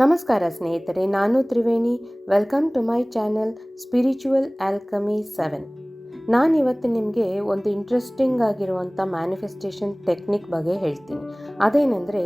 ನಮಸ್ಕಾರ ಸ್ನೇಹಿತರೆ, ನಾನು Triveni. Welcome to my channel spiritual alchemy seven ನಾನು ಇವತ್ತು ನಿಮಗೆ ಒಂದು ಇಂಟ್ರೆಸ್ಟಿಂಗ್ ಆಗಿರುವಂಥ ಮ್ಯಾನಿಫೆಸ್ಟೇಷನ್ ಟೆಕ್ನಿಕ್ ಬಗ್ಗೆ ಹೇಳ್ತೀನಿ. ಅದೇನೆಂದರೆ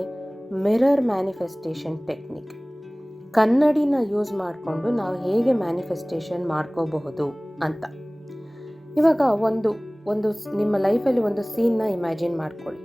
ಮಿರರ್ ಮ್ಯಾನಿಫೆಸ್ಟೇಷನ್ ಟೆಕ್ನಿಕ್ ಕನ್ನಡಿನ ಯೂಸ್ ಮಾಡಿಕೊಂಡು ನಾವು ಹೇಗೆ ಮ್ಯಾನಿಫೆಸ್ಟೇಷನ್ ಮಾಡ್ಕೋಬಹುದು ಅಂತ. ಇವಾಗ ಒಂದು ಒಂದು ನಿಮ್ಮ ಲೈಫಲ್ಲಿ ಒಂದು ಸೀನ್ನ ಇಮ್ಯಾಜಿನ್ ಮಾಡ್ಕೊಳ್ಳಿ.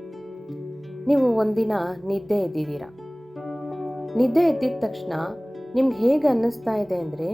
ನೀವು ಒಂದಿನ ನಿದ್ದೆ ಎದ್ದಿದ್ದೀರಾ ನಿದ್ದೆ ಎದ್ದಿದ ತಕ್ಷಣ ನಿಮ್ಗೆ ಹೇಗೆ ಅನ್ನಿಸ್ತಾ ಇದೆ ಅಂದರೆ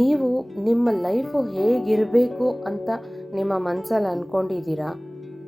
ನೀವು ನಿಮ್ಮ ಲೈಫು ಹೇಗಿರಬೇಕು ಅಂತ ನಿಮ್ಮ ಮನಸ್ಸಲ್ಲಿ ಅಂದ್ಕೊಂಡಿದ್ದೀರಾ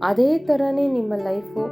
ಅದೇ ಥರನೇ ನಿಮ್ಮ ಲೈಫು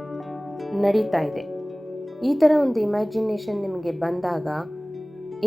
ನಡೀತಾ ಇದೆ. ಈ ಥರ ಒಂದು ಇಮ್ಯಾಜಿನೇಷನ್ ನಿಮಗೆ ಬಂದಾಗ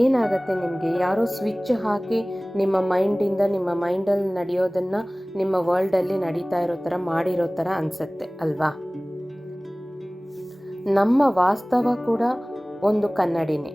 ಏನಾಗುತ್ತೆ? ನಿಮಗೆ ಯಾರೋ ಸ್ವಿಚ್ ಹಾಕಿ ನಿಮ್ಮ ಮೈಂಡಿಂದ ನಿಮ್ಮ ಮೈಂಡಲ್ಲಿ ನಡೆಯೋದನ್ನು ನಿಮ್ಮ ವರ್ಲ್ಡಲ್ಲಿ ನಡೀತಾ ಇರೋ ಥರ ಮಾಡಿರೋ ಥರ ಅನಿಸುತ್ತೆ, ಅಲ್ವಾ? ನಮ್ಮ ವಾಸ್ತವ ಕೂಡ ಒಂದು ಕನ್ನಡಿನೇ.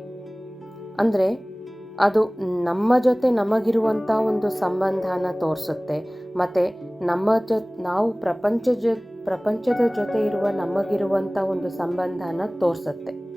ಅಂದರೆ ಅದು ನಮ್ಮ ಜೊತೆ ನಮಗಿರುವಂಥ ಒಂದು ಸಂಬಂಧನ ತೋರಿಸುತ್ತೆ. ಮತ್ತು ನಮ್ಮ ಜೊ, ನಾವು ಪ್ರಪಂಚ ಜೊ, ಪ್ರಪಂಚದ ಜೊತೆ ಇರುವ ನಮಗಿರುವಂಥ ಒಂದು ಸಂಬಂಧನ ತೋರಿಸುತ್ತೆ.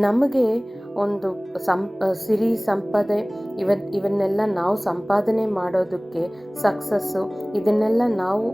ನಮಗೆ ಒಂದು ಸಂ ಸಿರಿ ಸಂಪದೆ ಇವ ಇವನ್ನೆಲ್ಲ ನಾವು ಸಂಪಾದನೆ ಮಾಡೋದಕ್ಕೆ ಸಕ್ಸಸ್ಸು, ಇದನ್ನೆಲ್ಲ ನಾವು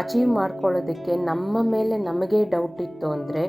ಅಚೀವ್ ಮಾಡ್ಕೊಳ್ಳೋದಕ್ಕೆ ನಮ್ಮ ಮೇಲೆ ನಮಗೆ ಡೌಟ್ ಇತ್ತು ಅಂದರೆ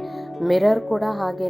ಮಿರರ್ ಕೂಡ ಹಾಗೇ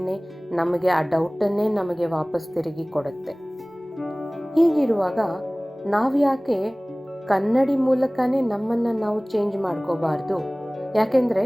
ನಮಗೆ ಆ ಡೌಟನ್ನೇ ನಮಗೆ ವಾಪಸ್ ತಿರುಗಿ ಕೊಡುತ್ತೆ. ಹೀಗಿರುವಾಗ ನಾವು ಯಾಕೆ ಕನ್ನಡಿ ಮೂಲಕನೇ ನಮ್ಮನ್ನು ನಾವು ಚೇಂಜ್ ಮಾಡ್ಕೋಬಾರ್ದು? ಯಾಕೆಂದರೆ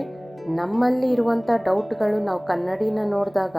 ನಮ್ಮಲ್ಲಿ ಇರುವಂಥ ಡೌಟ್ಗಳು ನಾವು ಕನ್ನಡಿನ ನೋಡಿದಾಗ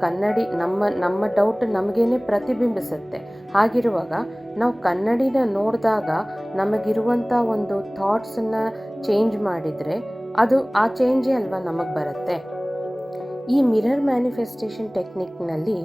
ಕನ್ನಡಿ ನಮ್ಮ ನಮ್ಮ ಡೌಟ್ ನಮಗೇನೆ ಪ್ರತಿಬಿಂಬಿಸುತ್ತೆ. ಹಾಗಿರುವಾಗ ನಾವು ಕನ್ನಡಿನ ನೋಡಿದಾಗ ನಮಗಿರುವಂಥ ಒಂದು ಥಾಟ್ಸನ್ನು ಚೇಂಜ್ ಮಾಡಿದರೆ ಅದು ಆ ಚೇಂಜೇ ಅಲ್ವಾ ನಮಗೆ ಬರುತ್ತೆ. ಈ ಮಿರರ್ ಮ್ಯಾನಿಫೆಸ್ಟೇಷನ್ ಟೆಕ್ನಿಕ್ನಲ್ಲಿ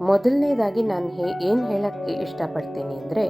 ಮೊದಲನೇದಾಗಿ ನಾನು ಹೇ, ಏನು ಹೇಳೋಕ್ಕೆ ಇಷ್ಟಪಡ್ತೀನಿ ಅಂದರೆ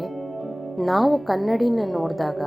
ನಾವು ಕನ್ನಡಿನ ನೋಡಿದಾಗ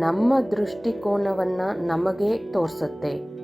ನಮ್ಮ ದೃಷ್ಟಿಕೋನವನ್ನು ನಮಗೆ ತೋರಿಸುತ್ತೆ.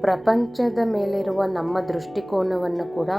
ಪ್ರಪಂಚದ ಮೇಲಿರುವ ನಮ್ಮ ದೃಷ್ಟಿಕೋನವನ್ನು ಕೂಡ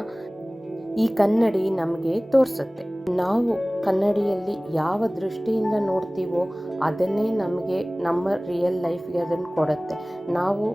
ಈ ಕನ್ನಡಿ ನಮಗೆ ತೋರಿಸುತ್ತೆ. ನಾವು ಕನ್ನಡಿಯಲ್ಲಿ ಯಾವ ದೃಷ್ಟಿಯಿಂದ ನೋಡ್ತೀವೋ ಅದನ್ನೇ ನಮಗೆ ನಮ್ಮ ರಿಯಲ್ ಲೈಫ್ಗೆ ಅದನ್ನು ಕೊಡುತ್ತೆ. ನಾವು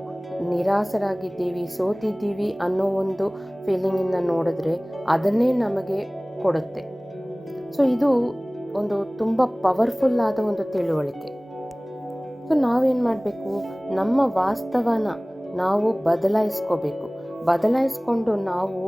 ನಿರಾಸರಾಗಿದ್ದೀವಿ, ಸೋತಿದ್ದೀವಿ ಅನ್ನೋ ಒಂದು ಫೀಲಿಂಗಿಂದ ನೋಡಿದ್ರೆ ಅದನ್ನೇ ನಮಗೆ ಕೊಡುತ್ತೆ. ಸೊ ಇದು ಒಂದು ತುಂಬ ಪವರ್ಫುಲ್ ಆದ ಒಂದು ತಿಳುವಳಿಕೆ. ಸೊ ನಾವೇನು ಮಾಡಬೇಕು? ನಮ್ಮ ವಾಸ್ತವನ ನಾವು ಬದಲಾಯಿಸ್ಕೋಬೇಕು. ಬದಲಾಯಿಸ್ಕೊಂಡು ನಾವು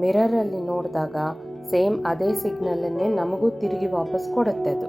ಮಿರರಲ್ಲಿ ನೋಡಿದಾಗ ಸೇಮ್ ಅದೇ ಸಿಗ್ನಲನ್ನೇ ನಮಗೂ ತಿರುಗಿ ವಾಪಸ್ ಕೊಡುತ್ತೆ ಅದು.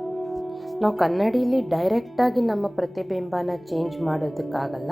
ನಾವು ಕನ್ನಡೀಲಿ ಡೈರೆಕ್ಟಾಗಿ ನಮ್ಮ ಪ್ರತಿಬಿಂಬನ ಚೇಂಜ್ ಮಾಡೋದಕ್ಕಾಗಲ್ಲ,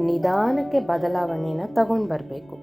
ನಿಧಾನಕ್ಕೆ ಬದಲಾವಣೆನ ತಗೊಂಡು ಬರಬೇಕು.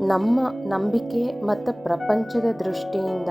ನಮ್ಮ ನಂಬಿಕೆ ಮತ್ತು ಪ್ರಪಂಚದ ದೃಷ್ಟಿಯಿಂದ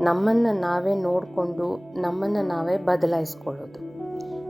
ನಮ್ಮನ್ನು ನಾವೇ ನೋಡಿಕೊಂಡು ನಮ್ಮನ್ನು ನಾವೇ ಬದಲಾಯಿಸ್ಕೊಳ್ಳೋದು.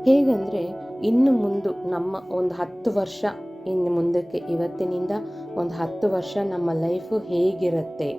ಹೇಗೆಂದರೆ ಇನ್ನು ಮುಂದೆ ನಮ್ಮ ಒಂದು ಹತ್ತು ವರ್ಷ, ಇನ್ನು ಮುಂದಕ್ಕೆ ಇವತ್ತಿನಿಂದ ಒಂದು ಹತ್ತು ವರ್ಷ ನಮ್ಮ ಲೈಫು ಹೇಗಿರುತ್ತೆ?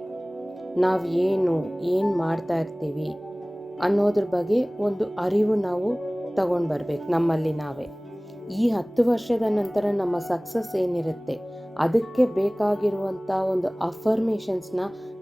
ನಾವು ಏನು ಏನು ಮಾಡ್ತಾ ಇರ್ತೀವಿ ಅನ್ನೋದ್ರ ಬಗ್ಗೆ ಒಂದು ಅರಿವು ನಾವು ತಗೊಂಡು ಬರಬೇಕು ನಮ್ಮಲ್ಲಿ ನಾವೇ. ಈ ಹತ್ತು ವರ್ಷದ ನಂತರ ನಮ್ಮ ಸಕ್ಸಸ್ ಏನಿರುತ್ತೆ, ಅದಕ್ಕೆ ಬೇಕಾಗಿರುವಂಥ ಒಂದು ಅಫರ್ಮೇಷನ್ಸ್ನ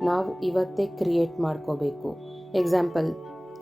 ನಾವು ಇವತ್ತೇ ಕ್ರಿಯೇಟ್ ಮಾಡ್ಕೋಬೇಕು. ಎಕ್ಸಾಂಪಲ್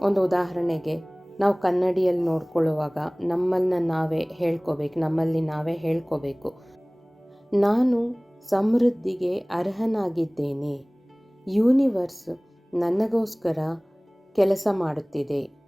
ಒಂದು ಉದಾಹರಣೆಗೆ ನಾವು ಕನ್ನಡಿಯಲ್ಲಿ ನೋಡ್ಕೊಳ್ಳುವಾಗ ನಮ್ಮನ್ನು ನಾವೇ ಹೇಳ್ಕೋಬೇಕು, ನಮ್ಮಲ್ಲಿ ನಾವೇ ಹೇಳ್ಕೋಬೇಕು. ನಾನು ಸಮೃದ್ಧಿಗೆ ಅರ್ಹನಾಗಿದ್ದೇನೆ. ಯೂನಿವರ್ಸ್ ನನಗೋಸ್ಕರ ಕೆಲಸ ಮಾಡುತ್ತಿದೆ.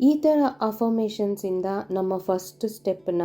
ಈ ಥರ ಅಫರ್ಮೇಷನ್ಸಿಂದ ನಮ್ಮ ಫಸ್ಟ್ ಸ್ಟೆಪ್ನ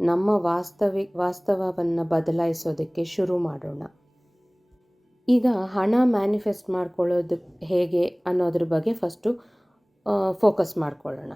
ನಮ್ಮ ವಾಸ್ತವಿ, ವಾಸ್ತವವನ್ನು ಬದಲಾಯಿಸೋದಕ್ಕೆ ಶುರು ಮಾಡೋಣ. ಈಗ ಹಣ ಮ್ಯಾನಿಫೆಸ್ಟ್ ಮಾಡ್ಕೊಳ್ಳೋದು ಹೇಗೆ ಅನ್ನೋದ್ರ ಬಗ್ಗೆ ಫಸ್ಟು ಫೋಕಸ್ ಮಾಡ್ಕೊಳ್ಳೋಣ.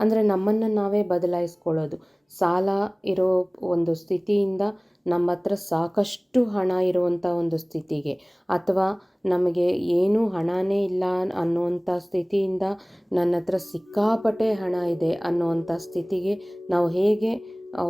ಅಂದರೆ ನಮ್ಮನ್ನು ನಾವೇ ಬದಲಾಯಿಸ್ಕೊಳ್ಳೋದು. ಸಾಲ ಇರೋ ಒಂದು ಸ್ಥಿತಿಯಿಂದ ನಮ್ಮ ಹತ್ರ ಸಾಕಷ್ಟು ಹಣ ಇರುವಂಥ ಒಂದು ಸ್ಥಿತಿಗೆ, ಅಥವಾ ನಮಗೆ ಏನೂ ಹಣನೇ ಇಲ್ಲ ಅನ್ನುವಂಥ ಸ್ಥಿತಿಯಿಂದ ನನ್ನ ಹತ್ರ ಸಿಕ್ಕಾಪಟ್ಟೆ ಹಣ ಇದೆ ಅನ್ನುವಂಥ ಸ್ಥಿತಿಗೆ ನಾವು ಹೇಗೆ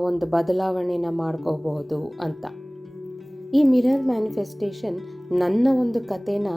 ಒಂದು ಬದಲಾವಣೆನ ಮಾಡ್ಕೋಬಹುದು ಅಂತ. ಈ ಮಿರರ್ ಮ್ಯಾನಿಫೆಸ್ಟೇಷನ್ ನನ್ನ ಒಂದು ಕಥೆನ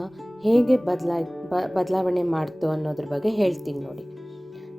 ಹೇಗೆ ಬದಲಾಯ್ ಬದಲಾವಣೆ ಮಾಡ್ತು ಅನ್ನೋದ್ರ ಬಗ್ಗೆ ಹೇಳ್ತೀನಿ ನೋಡಿ.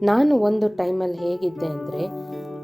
ನಾನು ಒಂದು ಟೈಮಲ್ಲಿ ಹೇಗಿದ್ದೆ ಅಂದರೆ,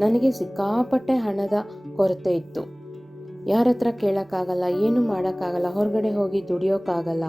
ನನಗೆ ಸಿಕ್ಕಾಪಟ್ಟೆ ಹಣದ ಕೊರತೆ ಇತ್ತು. ಯಾರ ಹತ್ರ ಕೇಳೋಕ್ಕಾಗಲ್ಲ, ಏನು ಮಾಡೋಕ್ಕಾಗಲ್ಲ, ಹೊರಗಡೆ ಹೋಗಿ ದುಡಿಯೋಕ್ಕಾಗಲ್ಲ,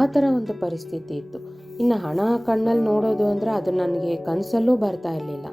ಆ ಥರ ಒಂದು ಪರಿಸ್ಥಿತಿ ಇತ್ತು. ಇನ್ನು ಹಣ ಕಣ್ಣಲ್ಲಿ ನೋಡೋದು ಅಂದರೆ ಅದು ನನಗೆ ಕನಸಲ್ಲೂ ಬರ್ತಾ ಇರಲಿಲ್ಲ.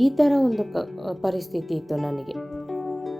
ಈ ಥರ ಒಂದು ಪರಿಸ್ಥಿತಿ ಇತ್ತು ನನಗೆ.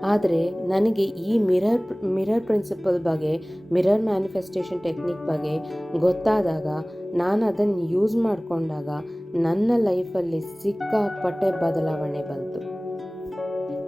ಆದರೆ ನನಗೆ ಈ ಮಿರರ್ ಮಿರರ್ ಪ್ರಿನ್ಸಿಪಲ್ ಬಗ್ಗೆ, ಮಿರರ್ ಮ್ಯಾನಿಫೆಸ್ಟೇಷನ್ ಟೆಕ್ನಿಕ್ ಬಗ್ಗೆ ಗೊತ್ತಾದಾಗ, ನಾನು ಅದನ್ನು ಯೂಸ್ ಮಾಡಿಕೊಂಡಾಗ ನನ್ನ ಲೈಫಲ್ಲಿ ಸಿಕ್ಕಾಪಟ್ಟೆ ಬದಲಾವಣೆ ಬಂತು.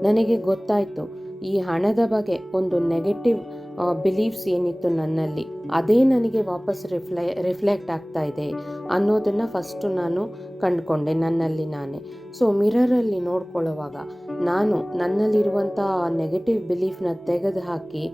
ನನಗೆ ಗೊತ್ತಾಯಿತು, ಈ ಹಣದ ಬಗ್ಗೆ ಒಂದು ನೆಗೆಟಿವ್ ಬಿಲೀಫ್ಸ್ ಏನಿತ್ತು ನನ್ನಲ್ಲಿ, ಅದೇ ನನಗೆ ವಾಪಸ್ ರಿಫ್ಲೆ ರಿಫ್ಲೆಕ್ಟ್ ಆಗ್ತಾ ಇದೆ ಅನ್ನೋದನ್ನು ಫಸ್ಟು ನಾನು ಕಂಡುಕೊಂಡೆ, ನನ್ನಲ್ಲಿ ನಾನೇ. ಸೊ ಮಿರರಲ್ಲಿ ನೋಡ್ಕೊಳ್ಳುವಾಗ ನಾನು ನನ್ನಲ್ಲಿರುವಂಥ ನೆಗೆಟಿವ್ ಬಿಲೀಫ್ನ ತೆಗೆದು ಹಾಕಿ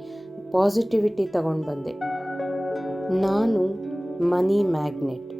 ಪಾಸಿಟಿವಿಟಿ ತಗೊಂಡು ಬಂದೆ. ನಾನು ಮನಿ ಮ್ಯಾಗ್ನೆಟ್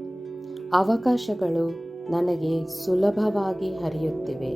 ಅವಕಾಶಗಳು ನನಗೆ ಸುಲಭವಾಗಿ ಹರಿಯುತ್ತಿವೆ.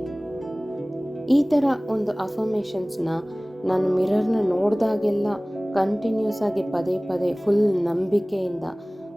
ಈ ಥರ ಒಂದು ಅಫರ್ಮೇಷನ್ಸ್ನ ನಾನು ಮಿರರ್ನ ನೋಡಿದಾಗೆಲ್ಲ ಕಂಟಿನ್ಯೂಸ್ ಆಗಿ ಪದೇ ಪದೇ ಫುಲ್ ನಂಬಿಕೆಯಿಂದ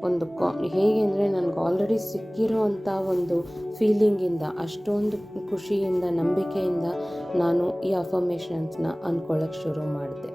ಒಂದು ಕಾ, ಹೇಗೆ ಅಂದರೆ ನನಗೆ ಆಲ್ರೆಡಿ ಸಿಕ್ಕಿರೋ ಅಂಥ ಒಂದು ಫೀಲಿಂಗಿಂದ ಅಷ್ಟೊಂದು ಖುಷಿಯಿಂದ, ನಂಬಿಕೆಯಿಂದ ನಾನು ಈ ಅಫರ್ಮೇಷನ್ಸ್ನ ಅಂದ್ಕೊಳ್ಳೋಕ್ಕೆ ಶುರು ಮಾಡಿದೆ.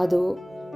ಅದು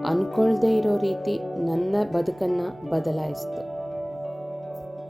ಅಂದ್ಕೊಳ್ದೇ ಇರೋ ರೀತಿ ನನ್ನ ಬದುಕನ್ನು ಬದಲಾಯಿಸ್ತು.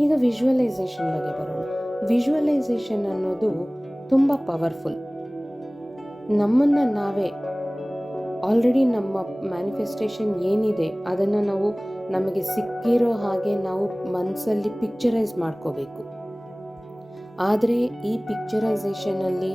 ಈಗ ವಿಜುವಲೈಸೇಷನ್ ಬಗ್ಗೆ ಬರೋಣ. ವಿಜುವಲೈಸೇಷನ್ ಅನ್ನೋದು ತುಂಬ ಪವರ್ಫುಲ್ ನಮ್ಮನ್ನು ನಾವೇ. ಆಲ್ರೆಡಿ ನಮ್ಮ ಮ್ಯಾನಿಫೆಸ್ಟೇಷನ್ ಏನಿದೆ, ಅದನ್ನು ನಾವು ನಮಗೆ ಸಿಕ್ಕಿರೋ ಹಾಗೆ ನಾವು ಮನಸ್ಸಲ್ಲಿ ಪಿಕ್ಚರೈಸ್ ಮಾಡ್ಕೋಬೇಕು. ಆದರೆ ಈ ಪಿಕ್ಚರೈಸೇಷನಲ್ಲಿ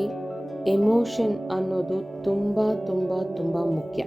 ಎಮೋಷನ್ ಅನ್ನೋದು ತುಂಬ ತುಂಬ ತುಂಬ ಮುಖ್ಯ.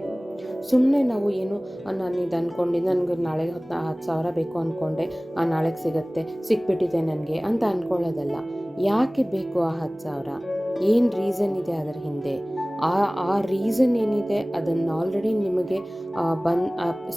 ಸುಮ್ಮನೆ ನಾವು ಏನು ನಾನು ಇದು ಅಂದ್ಕೊಂಡು ನನಗೆ ನಾಳೆ ಹತ್ತು ಹತ್ತು ಸಾವಿರ ಬೇಕು ಅಂದ್ಕೊಂಡೆ ಆ ನಾಳೆಗೆ ಸಿಗುತ್ತೆ, ಸಿಕ್ಬಿಟ್ಟಿದೆ ನನಗೆ ಅಂತ ಅಂದ್ಕೊಳ್ಳೋದಲ್ಲ ಯಾಕೆ ಬೇಕು ಆ ಹತ್ತು ಸಾವಿರ? ಏನು ರೀಸನ್ ಇದೆ ಅದರ ಹಿಂದೆ? ಆ ಆ ರೀಸನ್ ಏನಿದೆ ಅದನ್ನು ಆಲ್ರೆಡಿ ನಿಮಗೆ ಬನ್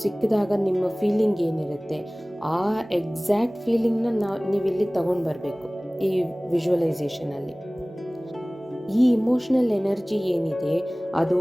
ಸಿಕ್ಕಿದಾಗ ನಿಮ್ಮ ಫೀಲಿಂಗ್ ಏನಿರುತ್ತೆ? ಆ ಎಕ್ಸಾಕ್ಟ್ ಫೀಲಿಂಗ್ನ ನಾವು, ನೀವಿಲ್ಲಿ ತಗೊಂಡು ಬರಬೇಕು ಈ ವಿಜುವಲೈಸೇಷನಲ್ಲಿ ಈ ಇಮೋಷ್ನಲ್ ಎನರ್ಜಿ ಏನಿದೆ, ಅದು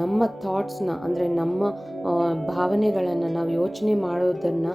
ನಮ್ಮ ಥಾಟ್ಸ್ನ ಅಂದರೆ ನಮ್ಮ ಭಾವನೆಗಳನ್ನು ನಾವು ಯೋಚನೆ ಮಾಡೋದನ್ನು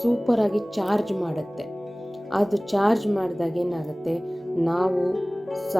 ಸೂಪರಾಗಿ ಚಾರ್ಜ್ ಮಾಡುತ್ತೆ. ಅದು ಚಾರ್ಜ್ ಮಾಡಿದಾಗ ಏನಾಗುತ್ತೆ? ನಾವು ಸ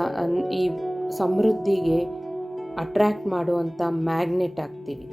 ಈ ಸಮೃದ್ಧಿಗೆ ಅಟ್ರ್ಯಾಕ್ಟ್ ಮಾಡುವಂಥ ಮ್ಯಾಗ್ನೆಟ್ ಆಗ್ತೀವಿ.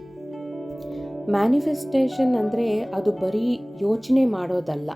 ಮ್ಯಾನಿಫೆಸ್ಟೇಷನ್ ಅಂದರೆ ಅದು ಬರೀ ಯೋಚನೆ ಮಾಡೋದಲ್ಲ.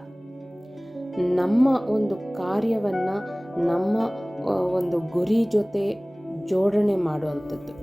ನಮ್ಮ ಒಂದು ಕಾರ್ಯವನ್ನು, ನಮ್ಮ ಒಂದು ಗುರಿ ಜೊತೆ ಜೋಡಣೆ ಮಾಡುವಂಥದ್ದು.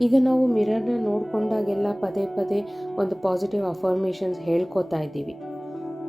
ಈಗ ನಾವು ಮಿರರ್ನ ನೋಡಿಕೊಂಡಾಗೆಲ್ಲ ಪದೇ ಪದೇ ಒಂದು ಪಾಸಿಟಿವ್ ಅಫರ್ಮೇಷನ್ಸ್ ಹೇಳ್ಕೊತಾ ಇದ್ದೀವಿ.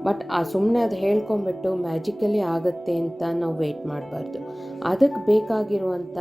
ಬಟ್ ಆ ಸುಮ್ಮನೆ ಅದು ಹೇಳ್ಕೊಂಬಿಟ್ಟು ಮ್ಯಾಜಿಕಲಿ ಆಗುತ್ತೆ ಅಂತ ನಾವು ವೆಯ್ಟ್ ಮಾಡಬಾರ್ದು. ಅದಕ್ಕೆ ಬೇಕಾಗಿರುವಂಥ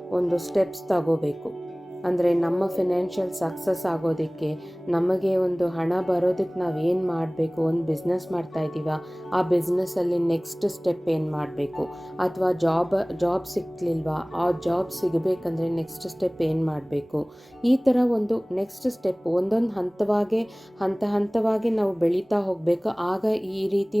ಒಂದು ಸ್ಟೆಪ್ಸ್ ತಗೋಬೇಕು. ಅಂದರೆ ನಮ್ಮ ಫಿನಾನ್ಷಿಯಲ್ ಸಕ್ಸಸ್ ಆಗೋದಕ್ಕೆ ನಮಗೆ ಒಂದು ಹಣ ಬರೋದಕ್ಕೆ ನಾವು ಏನು ಮಾಡಬೇಕು, ಒಂದು ಬಿಸ್ನೆಸ್ ಮಾಡ್ತಾ ಇದ್ದೀವ, ಆ ಬಿಸ್ನೆಸ್ಸಲ್ಲಿ ನೆಕ್ಸ್ಟ್ ಸ್ಟೆಪ್ ಏನು ಮಾಡಬೇಕು? ಅಥವಾ ಜಾಬ್ ಜಾಬ್ ಸಿಗ್ಲಿಲ್ವಾ ಆ ಜಾಬ್ ಸಿಗಬೇಕಂದ್ರೆ ನೆಕ್ಸ್ಟ್ ಸ್ಟೆಪ್ ಏನು ಮಾಡಬೇಕು? ಈ ಥರ ಒಂದು ನೆಕ್ಸ್ಟ್ ಸ್ಟೆಪ್ ಒಂದೊಂದು ಹಂತವಾಗಿ, ಹಂತ ಹಂತವಾಗಿ ನಾವು ಬೆಳೀತಾ ಹೋಗಬೇಕು. ಆಗ ಈ ರೀತಿ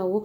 ನಾವು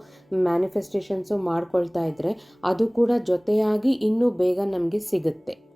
ಮ್ಯಾನಿಫೆಸ್ಟೇಷನ್ಸು ಮಾಡ್ಕೊಳ್ತಾ ಇದ್ದರೆ ಅದು ಕೂಡ ಜೊತೆಯಾಗಿ ಇನ್ನೂ ಬೇಗ ನಮಗೆ ಸಿಗುತ್ತೆ.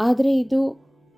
ಆದರೆ ಇದು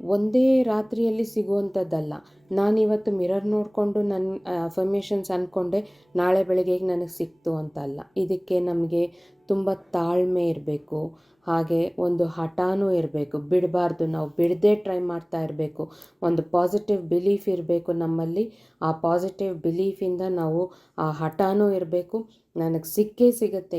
ಒಂದೇ ರಾತ್ರಿಯಲ್ಲಿ ಸಿಗುವಂಥದ್ದಲ್ಲ ನಾನಿವತ್ತು ಮಿರರ್ ನೋಡಿಕೊಂಡು ನನ್ನ ಅಫರ್ಮೇಷನ್ಸ್ ಅಂದ್ಕೊಂಡೆ ನಾಳೆ ಬೆಳಗ್ಗೆಗೆ ನನಗೆ ಸಿಕ್ತು ಅಂತ ಅಲ್ಲ ಇದಕ್ಕೆ ನಮಗೆ ತುಂಬ ತಾಳ್ಮೆ ಇರಬೇಕು. ಹಾಗೆ ಒಂದು ಹಠಾನೂ ಇರಬೇಕು. ಬಿಡಬಾರ್ದು. ನಾವು ಬಿಡದೆ ಟ್ರೈ ಮಾಡ್ತಾ ಇರಬೇಕು. ಒಂದು ಪಾಸಿಟಿವ್ ಬಿಲೀಫ್ ಇರಬೇಕು ನಮ್ಮಲ್ಲಿ. ಆ ಪಾಸಿಟಿವ್ ಬಿಲೀಫಿಂದ ನಾವು ಆ ಹಠಾನೂ ಇರಬೇಕು. ನನಗೆ ಸಿಕ್ಕೇ ಸಿಗುತ್ತೆ,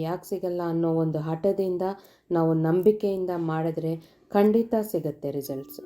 ಯಾಕೆ ಸಿಗಲ್ಲ ಅನ್ನೋ ಒಂದು ಹಠದಿಂದ ನಾವು ನಂಬಿಕೆಯಿಂದ ಮಾಡಿದ್ರೆ ಖಂಡಿತ ಸಿಗುತ್ತೆ ರಿಸಲ್ಟ್ಸ್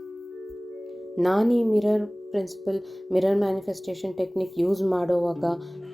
ನಾನು ಈ mirror principle mirror manifestation technique use ಮಾಡುವಾಗ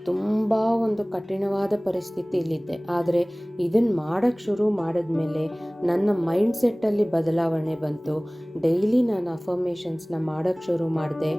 ತುಂಬ ಒಂದು ಕಠಿಣವಾದ ಪರಿಸ್ಥಿತಿಯಲ್ಲಿದ್ದೆ ಆದರೆ ಇದನ್ನು ಮಾಡೋಕ್ಕೆ ಶುರು ಮಾಡಿದ್ಮೇಲೆ ನನ್ನ ಮೈಂಡ್ ಸೆಟ್ಟಲ್ಲಿ ಬದಲಾವಣೆ ಬಂತು. ಡೈಲಿ ನಾನು ಅಫರ್ಮೇಷನ್ಸ್ನ ಮಾಡೋಕ್ಕೆ ಶುರು ಮಾಡಿದೆ.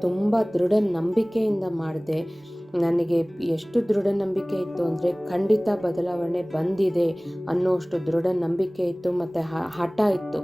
ತುಂಬ ದೃಢ ನಂಬಿಕೆಯಿಂದ ಮಾಡಿದೆ. ನನಗೆ ಎಷ್ಟು ದೃಢ ನಂಬಿಕೆ ಇತ್ತು ಅಂದರೆ ಖಂಡಿತ ಬದಲಾವಣೆ ಬಂದಿದೆ ಅನ್ನೋಷ್ಟು ದೃಢ ನಂಬಿಕೆ ಇತ್ತು ಮತ್ತು ಹಠ ಇತ್ತು.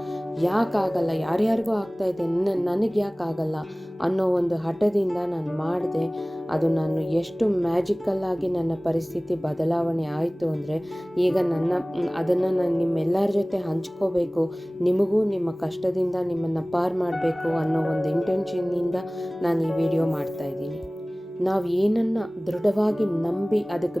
ಯಾಕಾಗಲ್ಲ? ಯಾರ್ಯಾರಿಗೂ ಆಗ್ತಾಯಿದೆ ನನಗೆ ಯಾಕಾಗಲ್ಲ ಅನ್ನೋ ಒಂದು ಹಠದಿಂದ ನಾನು ಮಾಡಿದೆ. ಅದು ನಾನು ಎಷ್ಟು ಮ್ಯಾಜಿಕಲ್ಲಾಗಿ ನನ್ನ ಪರಿಸ್ಥಿತಿ ಬದಲಾವಣೆ ಆಯಿತು ಅಂದರೆ ಈಗ ನನ್ನ ಅದನ್ನು ನಾನು ನಿಮ್ಮೆಲ್ಲರ ಜೊತೆ ಹಂಚ್ಕೋಬೇಕು. ನಿಮಗೂ ನಿಮ್ಮ ಕಷ್ಟದಿಂದ ನಿಮ್ಮನ್ನು ಪಾರು ಮಾಡಬೇಕು ಅನ್ನೋ ಒಂದು ಇಂಟೆನ್ಷನ್ನಿಂದ ನಾನು ಈ ವಿಡಿಯೋ ಮಾಡ್ತಾಯಿದ್ದೀನಿ ನಾವು ಏನನ್ನು ದೃಢವಾಗಿ ನಂಬಿ ಅದಕ್ಕೆ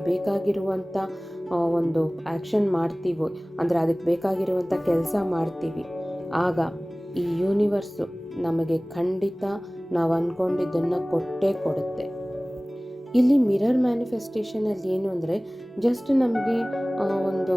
ಬೇಕಾಗಿರುವಂಥ ಒಂದು ಆ್ಯಕ್ಷನ್ ಮಾಡ್ತೀವೋ, ಅಂದರೆ ಅದಕ್ಕೆ ಬೇಕಾಗಿರುವಂಥ ಕೆಲಸ ಮಾಡ್ತೀವಿ. ಆಗ ಈ ಯೂನಿವರ್ಸು ನಮಗೆ ಖಂಡಿತ ನಾವು ಅಂದ್ಕೊಂಡಿದ್ದನ್ನು ಕೊಟ್ಟೇ ಕೊಡುತ್ತೆ. ಇಲ್ಲಿ ಮಿರರ್ ಮ್ಯಾನಿಫೆಸ್ಟೇಷನಲ್ಲಿ ಏನು ಅಂದರೆ ಜಸ್ಟ್ ನಮಗೆ ಒಂದು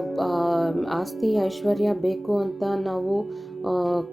ಆಸ್ತಿ, ಐಶ್ವರ್ಯ ಬೇಕು ಅಂತ ನಾವು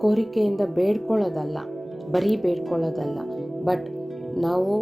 ಕೋರಿಕೆಯಿಂದ ಬೇಡ್ಕೊಳ್ಳೋದಲ್ಲ, ಬರೀ ಬೇಡ್ಕೊಳ್ಳೋದಲ್ಲ. ಬಟ್ ನಾವು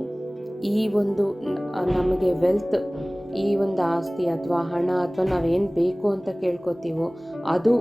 ಈ ಒಂದು ನಮಗೆ ವೆಲ್ತ್ ಈ ಒಂದು ಆಸ್ತಿ ಅಥವಾ ಹಣ ಅಥವಾ ನಾವೇನು ಬೇಕು ಅಂತ ಕೇಳ್ಕೊತೀವೋ, ಅದು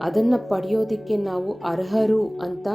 ಅದನ್ನು ಪಡೆಯೋದಕ್ಕೆ ನಾವು ಅರ್ಹರು ಅಂತ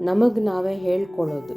ನಮಗೆ ನಾವೇ ಹೇಳ್ಕೊಳ್ಳೋದು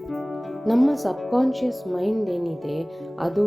ನಮ್ಮ ಸಬ್ಕಾನ್ಷಿಯಸ್ ಮೈಂಡ್ ಏನಿದೆ, ಅದು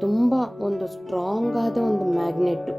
ತುಂಬ ಒಂದು ಸ್ಟ್ರಾಂಗ್ ಆದ ಒಂದು ಮ್ಯಾಗ್ನೆಟ್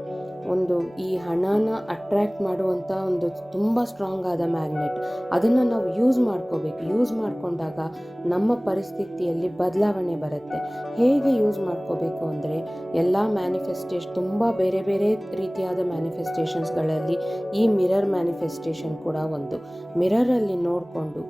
ಒಂದು ಈ ಹಣನ ಅಟ್ರ್ಯಾಕ್ಟ್ ಮಾಡುವಂಥ ಒಂದು ತುಂಬ ಸ್ಟ್ರಾಂಗ್ ಆದ ಮ್ಯಾಗ್ನೆಟ್ ಅದನ್ನು ನಾವು ಯೂಸ್ ಮಾಡ್ಕೋಬೇಕು. ಯೂಸ್ ಮಾಡಿಕೊಂಡಾಗ ನಮ್ಮ ಪರಿಸ್ಥಿತಿಯಲ್ಲಿ ಬದಲಾವಣೆ ಬರುತ್ತೆ. ಹೇಗೆ ಯೂಸ್ ಮಾಡ್ಕೋಬೇಕು ಅಂದರೆ ಎಲ್ಲ ಮ್ಯಾನಿಫೆಸ್ಟೇಷನ್ ತುಂಬ ಬೇರೆ ಬೇರೆ ರೀತಿಯಾದ ಮ್ಯಾನಿಫೆಸ್ಟೇಷನ್ಸ್ಗಳಲ್ಲಿ ಈ ಮಿರರ್ ಮ್ಯಾನಿಫೆಸ್ಟೇಷನ್ ಕೂಡ ಒಂದು. ಮಿರರಲ್ಲಿ ನೋಡಿಕೊಂಡು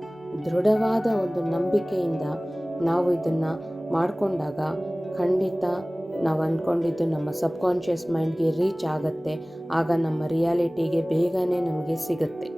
ದೃಢವಾದ ಒಂದು ನಂಬಿಕೆಯಿಂದ ನಾವು ಇದನ್ನು ಮಾಡಿಕೊಂಡಾಗ ಖಂಡಿತ ನಾವು ಅಂದ್ಕೊಂಡಿದ್ದು ನಮ್ಮ ಸಬ್ಕಾನ್ಷಿಯಸ್ ಮೈಂಡ್ಗೆ ರೀಚ್ ಆಗುತ್ತೆ. ಆಗ ನಮ್ಮ ರಿಯಾಲಿಟಿಗೆ ಬೇಗನೆ ನಮಗೆ ಸಿಗುತ್ತೆ.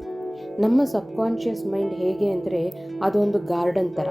ನಮ್ಮ ಸಬ್ಕಾನ್ಷಿಯಸ್ ಮೈಂಡ್ ಹೇಗೆ ಅಂದರೆ ಅದೊಂದು ಗಾರ್ಡನ್ ಥರ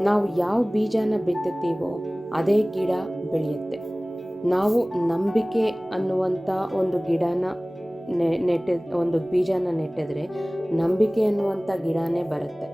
ನಾವು ಯಾವ ಬೀಜನ ಬಿತ್ತುತ್ತೀವೋ ಅದೇ ಗಿಡ ಬೆಳೆಯುತ್ತೆ. ನಾವು ನಂಬಿಕೆ ಅನ್ನುವಂಥ ಒಂದು ಗಿಡನ ನೆ ನೆಟ್ಟ ಒಂದು ಬೀಜನ ನೆಟ್ಟಿದ್ರೆ ನಂಬಿಕೆ ಅನ್ನುವಂಥ ಗಿಡನೇ ಬರುತ್ತೆ.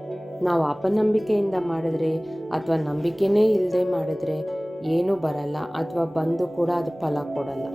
ನಾವು ಅಪನಂಬಿಕೆಯಿಂದ ಮಾಡಿದ್ರೆ ಅಥವಾ ನಂಬಿಕೆನೇ ಇಲ್ಲದೆ ಮಾಡಿದ್ರೆ ಏನೂ ಬರಲ್ಲ ಅಥವಾ ಬಂದು ಕೂಡ ಅದು ಫಲ ಕೊಡಲ್ಲ.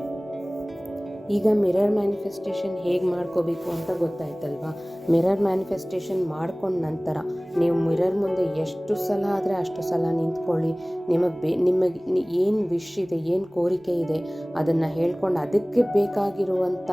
ಈಗ ಮಿರರ್ ಮ್ಯಾನಿಫೆಸ್ಟೇಷನ್ ಹೇಗೆ ಮಾಡ್ಕೋಬೇಕು ಅಂತ ಗೊತ್ತಾಯ್ತಲ್ವಾ? ಮಿರರ್ ಮ್ಯಾನಿಫೆಸ್ಟೇಷನ್ ಮಾಡ್ಕೊಂಡ ನಂತರ ನೀವು ಮಿರರ್ ಮುಂದೆ ಎಷ್ಟು ಸಲ ಆದರೆ ಅಷ್ಟು ಸಲ ನಿಂತ್ಕೊಳ್ಳಿ. ನಿಮಗೆ ಬೇ ನಿಮಗೆ ಏನು ವಿಶ್ ಇದೆ, ಏನು ಕೋರಿಕೆ ಇದೆ ಅದನ್ನು ಹೇಳ್ಕೊಂಡು ಅದಕ್ಕೆ ಬೇಕಾಗಿರುವಂಥ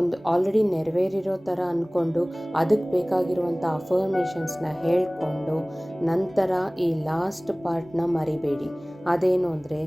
ಒಂದು ಆಲ್ರೆಡಿ ನೆರವೇರಿರೋ ಥರ ಅಂದ್ಕೊಂಡು ಅದಕ್ಕೆ ಬೇಕಾಗಿರುವಂಥ ಅಫರ್ಮೇಷನ್ಸ್ನ ಹೇಳ್ಕೊಂಡು ನಂತರ ಈ ಲಾಸ್ಟ್ ಪಾರ್ಟ್ನ ಮರಿಬೇಡಿ. ಅದೇನು ಅಂದರೆ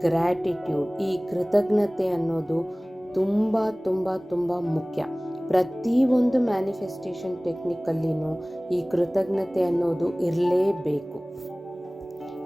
ಗ್ರ್ಯಾಟಿಟ್ಯೂಡ್. ಈ ಕೃತಜ್ಞತೆ ಅನ್ನೋದು ತುಂಬ ತುಂಬ ತುಂಬ ಮುಖ್ಯ. ಪ್ರತಿಯೊಂದು ಮ್ಯಾನಿಫೆಸ್ಟೇಷನ್ ಟೆಕ್ನಿಕಲ್ಲಿನೂ ಈ ಕೃತಜ್ಞತೆ ಅನ್ನೋದು ಇರಲೇಬೇಕು.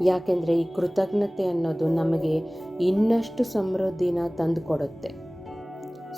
ಯಾಕೆಂದರೆ ಈ ಕೃತಜ್ಞತೆ ಅನ್ನೋದು ನಮಗೆ ಇನ್ನಷ್ಟು ಸಮೃದ್ಧಿನ ತಂದುಕೊಡುತ್ತೆ.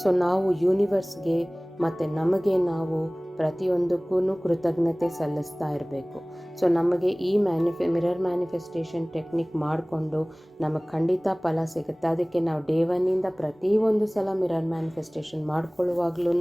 ಸೊ, ನಾವು ಯೂನಿವರ್ಸ್ಗೆ ಮತ್ತು ನಮಗೆ ನಾವು ಪ್ರತಿಯೊಂದಕ್ಕೂ ಕೃತಜ್ಞತೆ ಸಲ್ಲಿಸ್ತಾ ಇರಬೇಕು. ಸೊ ನಮಗೆ ಈ ಮ್ಯಾನಿಫೆ ಮಿರರ್ ಮ್ಯಾನಿಫೆಸ್ಟೇಷನ್ ಟೆಕ್ನಿಕ್ ಮಾಡಿಕೊಂಡು ನಮಗೆ ಖಂಡಿತ ಫಲ ಸಿಗುತ್ತೆ. ಅದಕ್ಕೆ ನಾವು ಡೇ ಒನ್ನಿಂದ ಪ್ರತಿಯೊಂದು ಸಲ ಮಿರರ್ ಮ್ಯಾನಿಫೆಸ್ಟೇಷನ್ ಮಾಡಿಕೊಳ್ಳುವಾಗ್ಲೂ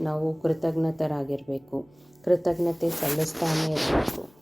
ನಾವು ಕೃತಜ್ಞತರಾಗಿರಬೇಕು. ಕೃತಜ್ಞತೆ ಸಲ್ಲಿಸ್ತಾನೇ ಇರಬೇಕು.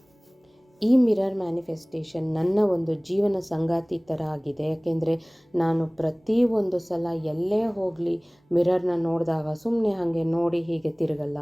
ಈ ಮಿರರ್ ಮ್ಯಾನಿಫೆಸ್ಟೇಷನ್ ನನ್ನ ಒಂದು ಜೀವನ ಸಂಗಾತಿ ಥರ ಆಗಿದೆ. ಯಾಕೆಂದರೆ ನಾನು ಪ್ರತಿ ಒಂದು ಸಲ ಎಲ್ಲೇ ಹೋಗಲಿ ಮಿರರ್ನ ನೋಡಿದಾಗ ಸುಮ್ಮನೆ ಹಾಗೆ ನೋಡಿ ಹೀಗೆ ತಿರುಗಲ್ಲ.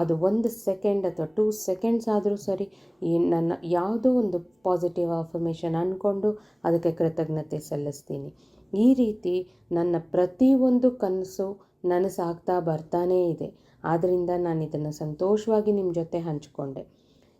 ಅದು ಒಂದು ಸೆಕೆಂಡ್ ಅಥವಾ ಟೂ ಸೆಕೆಂಡ್ಸ್ ಆದರೂ ಸರಿ ಈ ನನ್ನ ಯಾವುದೋ ಒಂದು ಪಾಸಿಟಿವ್ ಅಫರ್ಮೇಷನ್ ಅಂದ್ಕೊಂಡು ಅದಕ್ಕೆ ಕೃತಜ್ಞತೆ ಸಲ್ಲಿಸ್ತೀನಿ. ಈ ರೀತಿ ನನ್ನ ಪ್ರತಿಯೊಂದು ಕನಸು ನನಸಾಗ್ತಾ ಬರ್ತಾನೇ ಇದೆ. ಆದ್ದರಿಂದ ನಾನು ಇದನ್ನು ಸಂತೋಷವಾಗಿ ನಿಮ್ಮ ಜೊತೆ ಹಂಚಿಕೊಂಡೆ.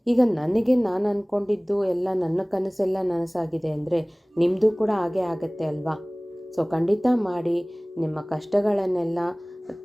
ಈಗ ನನಗೆ ನಾನು ಅಂದ್ಕೊಂಡಿದ್ದು ಎಲ್ಲ ನನ್ನ ಕನಸೆಲ್ಲ ನನಸಾಗಿದೆ ಅಂದರೆ ನಿಮ್ಮದು ಕೂಡ ಹಾಗೆ ಆಗತ್ತೆ ಅಲ್ವಾ? ಸೊ ಖಂಡಿತ ಮಾಡಿ, ನಿಮ್ಮ ಕಷ್ಟಗಳನ್ನೆಲ್ಲ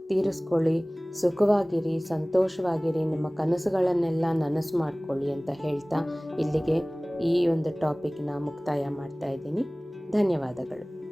ತೀರಿಸ್ಕೊಳ್ಳಿ, ಸುಖವಾಗಿರಿ, ಸಂತೋಷವಾಗಿರಿ, ನಿಮ್ಮ ಕನಸುಗಳನ್ನೆಲ್ಲ ನನಸು ಮಾಡಿಕೊಳ್ಳಿ ಅಂತ ಹೇಳ್ತಾ ಇಲ್ಲಿಗೆ ಈ ಒಂದು ಟಾಪಿಕ್ನ ಮುಕ್ತಾಯ ಮಾಡ್ತಾ ಇದ್ದೀನಿ. ಧನ್ಯವಾದಗಳು.